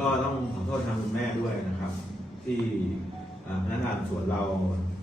ก็ต้องขอโทษทางคุณแม่ด้วยนะครับ ที่พนักงานสวนเรา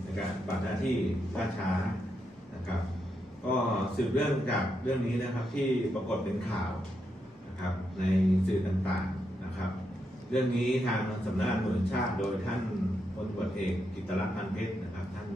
ในการปฏิบัติหน้าที่ล่าช้านะครับ ก็สืบเรื่องจากเรื่องนี้นะครับที่ปรากฏเป็นข่าวนะครับในสื่อต่างๆนะครับ เรื่องนี้ทางสำนักงานตำรวจชาติ โดยท่านพลตำรวจเอกกิตรัตน์พันเพชรนะครับ ท่าน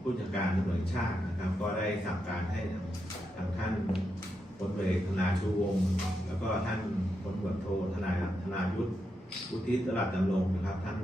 ผู้จัดการตำรวจชาตินะครับ ก็ได้สั่งการให้ทางท่าน พลเอกธนาชูวงศ์แล้วก็ท่านพลตำรวจโททนายธนายุทธวุฒิตลาดดำรงนะครับ ท่าน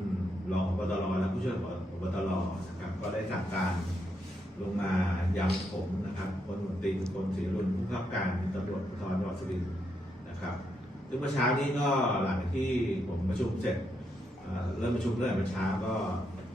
รองพบตรและผู้ช่วยพบตรนะครับ ก็ได้สั่งการลงมายังผมนะครับพลตรีสุคนศรีรุ่นผู้บับการตำรวจภูธรจังหวัดสุรินทร์นะครับซึ่งเมื่อเช้านี้ก็หลังที่ผมประชุมเสร็จเอ่อเริ่มประชุมเรื่องเมื่อเช้าก็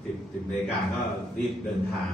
ติดติดในการก็รีบเดินทาง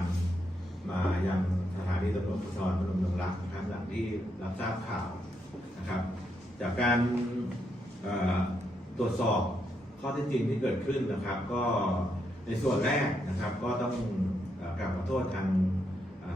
มายัง สถานีตำรวจภูธรพนมดงรักนะครับหลังที่รับทราบข่าวนะครับ จากการตรวจสอบข้อเท็จจริงที่เกิดขึ้นนะครับ ก็ในส่วนแรกนะครับ ก็ต้องเอ่อกราบขอโทษทาง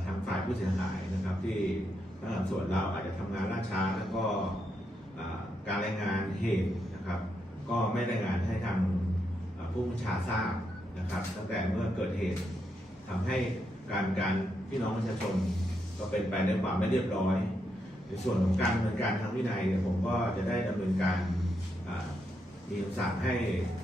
ทางฝ่ายผู้เสียหายนะครับ ที่พนักงานสวนเราอาจจะทำงานล่าช้าแล้วก็การรายงานเหตุนะครับ ก็ไม่รายงานให้ทางผู้บัญชาทราบนะครับ ตั้งแต่เมื่อเกิดเหตุทำให้ การการพี่น้องประชาชนก็เป็นไปด้วยความไม่เรียบร้อย ในส่วนของการดำเนินการทางวินัยเนี่ยผมก็จะได้ดำเนินการมีคำสั่งให้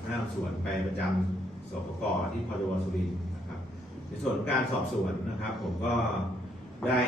พนักงานสวนไปประจำสปกที่พจวสุรินทร์นะครับ ในส่วนของการสอบสวนนะครับ ผมก็ได้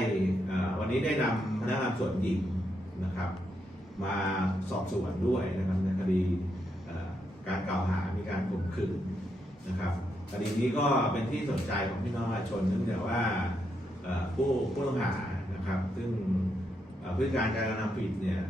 วันนี้ได้นำพนักงานสวนหญิงนะครับ มาสอบสวนด้วยนะครับในคดีการกล่าวหามีการข่มขืนนะครับ คดีนี้ก็เป็นที่สนใจของพี่น้องประชาชนเนื่องจากว่าผู้ผู้ต้องหานะครับ ซึ่งพฤติการการกระทำผิดเนี่ย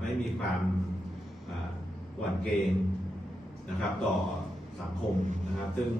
ไม่มีความหวั่นเกรงนะครับต่อสังคมนะครับ ซึ่ง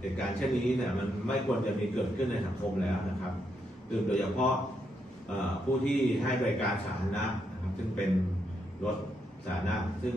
เหตุการณ์เช่นนี้เนี่ยมันไม่ควรจะมีเกิดขึ้นในสังคมแล้วนะครับโดยเฉพาะผู้ที่ให้บริการสาธารณะนะครับ ซึ่งเป็นรถสาธารณะซึ่ง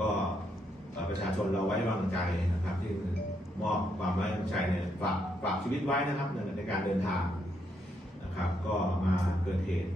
ก็ประชาชนเราไว้วางใจนะครับที่ มอบความไว้วางใจเนี่ยฝากฝากชีวิตไว้นะครับในในการเดินทางนะครับ ก็มาเกิดเหตุ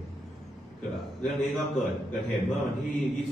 เกิดเรื่องนี้ก็เกิดเกิดเหตุเมื่อวันที่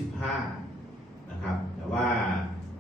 25 นะครับ แต่ว่า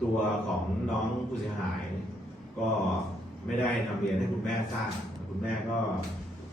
ตัวของน้องผู้เสียหาย ก็ไม่ได้นำเรียนให้คุณแม่ทราบคุณแม่ก็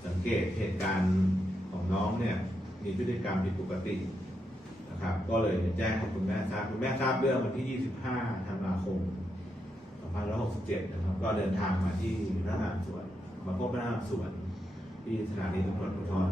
สังเกตเหตุการณ์ของน้องเนี่ยมีพฤติกรรมผิดปกตินะครับ ก็เลยแจ้งให้คุณแม่ทราบคุณแม่ทราบเรื่องวันที่ 25 ธันวาคม 2567 นะครับ ก็เดินทางมาที่พนักงานสวน มาพบพนักงานสวน ที่สถานีตำรวจภูธร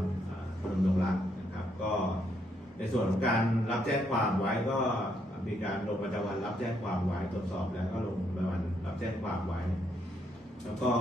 พนมดงรักนะครับ ก็ในส่วนของการรับแจ้งความไว้ก็มีการลงประจำวันรับแจ้งความไว้ตรวจสอบแล้วก็ลงประจำวันรับแจ้งความไว้ แล้วก็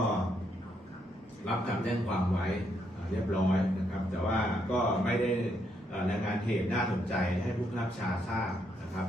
รับการแจ้งความไว้เรียบร้อยนะครับ แต่ว่าก็ไม่ได้รายงานเหตุน่าสนใจให้ผู้บับชาทราบนะครับ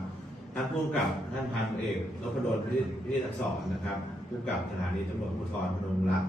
ท่านผู้กับท่านพันเอกรพดลพินิจอักษรนะครับ ผู้กำกับสถานีตำรวจภูธรพนมรัก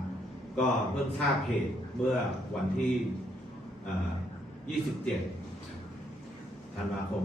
ก็เพิ่งทราบเหตุเมื่อวันที่ 27 ธันวาคม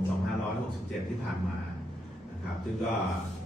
2567 ที่ผ่านมานะครับ ซึ่งก็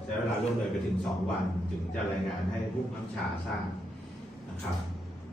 ใช้เวลาล่วงเลยไปถึง 2 วัน ถึงจะรายงานให้ผู้บังคับชาทราบนะครับ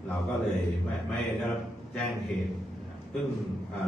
เราก็เลยไม่ไม่ได้แจ้งเหตุซึ่ง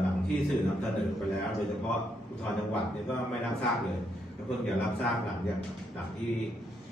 หลังที่สื่อนำเสนอไปแล้ว โดยเฉพาะภูธรจังหวัดเนี่ยก็ไม่รับทราบเลย เพิ่งจะรับทราบหลังจากหลังที่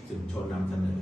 สื่อมวลชนนำเสนอ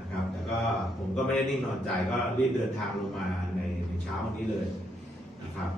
นะครับ แต่ก็ผมก็ไม่ได้นิ่งนอนใจก็รีบเดินทางลงมาในในเช้าวันนี้เลยนะครับ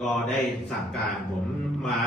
ก็ได้สั่งการผมมา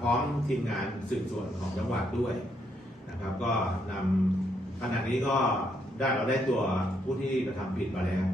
พร้อมทีมงานสืบสวนของจังหวัดด้วยนะครับ ก็นำขณะนี้ก็ได้เราได้ตัวผู้ที่กระทำผิดมาแล้ว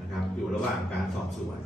นะครับ อยู่ระหว่างการสอบสวน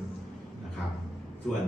นะครับ ส่วน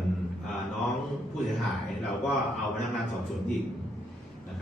น้องผู้เสียหายเราก็เอาพนักงานสอบสวนหญิง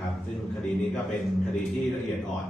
นะครับ ซึ่งคดีนี้ก็เป็นคดีที่ละเอียดอ่อน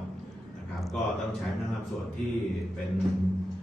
นะครับ ก็ต้องใช้พนักงานสอบสวนที่เป็น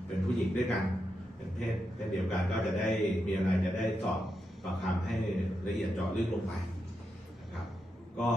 เป็นผู้หญิงด้วยกันเป็นเพศเพศเดียวกันก็จะได้มีอะไรจะได้สอบปากคำให้ละเอียดเจาะลึกลงไปนะครับ ก็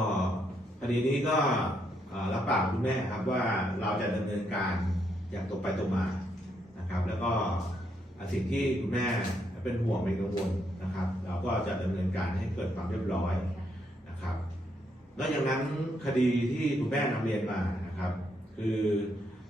คดีนี้ก็รับปากคุณแม่ครับว่าเราจะดำเนินการอย่างตรงไปตรงมานะครับ แล้วก็สิ่งที่คุณแม่เป็นห่วงเป็นกังวลนะครับ เราก็จะดำเนินการให้เกิดความเรียบร้อยนะครับ นอกจากนั้นคดีที่คุณแม่นำเรียนมานะครับ คือ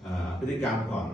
อพฤติกรรมของ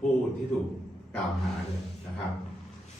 ผู้ที่ถูกกล่าวหาเนี่ยนะครับ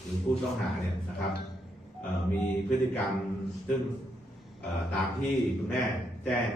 หรือผู้ต้องหาเนี่ยนะครับมีพฤติกรรมซึ่งตามที่คุณแม่แจ้ง